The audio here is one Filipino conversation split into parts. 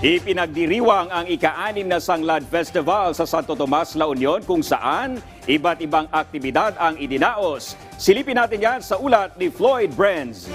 Ipinagdiriwang ang ika-anim na Sanglad Festival sa Santo Tomas, La Union kung saan iba't ibang aktibidad ang idinaos. Silipin natin yan sa ulat ni Floyd Brands.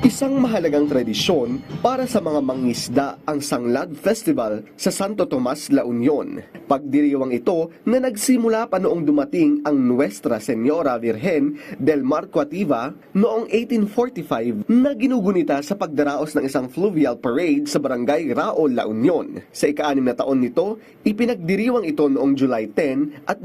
Isang mahalagang tradisyon para sa mga mangisda ang Sanglad Festival sa Santo Tomas, La Union. Pagdiriwang ito na nagsimula pa noong dumating ang Nuestra Señora Virgen del Mar Coativa noong 1845 na ginugunita sa pagdaraos ng isang fluvial parade sa barangay Rao, La Union. Sa ika-anim na taon nito, ipinagdiriwang ito noong July 10 at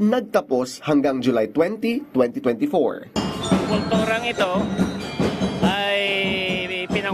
nagtapos hanggang July 20, 2024. kulturang ito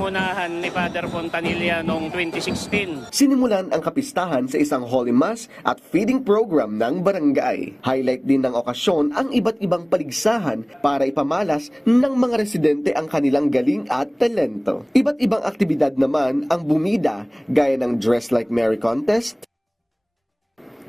pinangunahan ni Father Fontanilla noong 2016. Sinimulan ang kapistahan sa isang Holy Mass at feeding program ng barangay. Highlight din ng okasyon ang iba't ibang paligsahan para ipamalas ng mga residente ang kanilang galing at talento. Iba't ibang aktibidad naman ang bumida gaya ng Dress Like Mary Contest,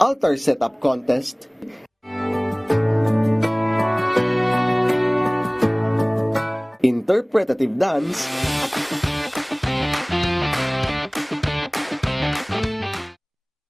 Altar Setup Contest, Interpretative Dance,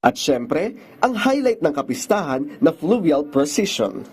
At syempre, ang highlight ng kapistahan na fluvial procession.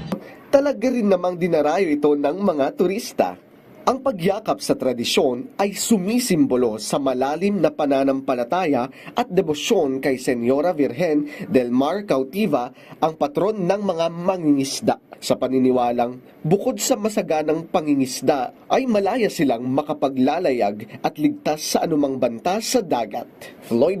Talaga rin namang dinarayo ito ng mga turista. Ang pagyakap sa tradisyon ay sumisimbolo sa malalim na pananampalataya at debosyon kay Senyora Virgen del Mar Cautiva, ang patron ng mga mangingisda. Sa paniniwalang, bukod sa masaganang pangingisda, ay malaya silang makapaglalayag at ligtas sa anumang banta sa dagat. Floyd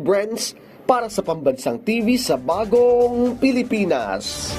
Brands, para sa Pambansang TV sa Bagong Pilipinas.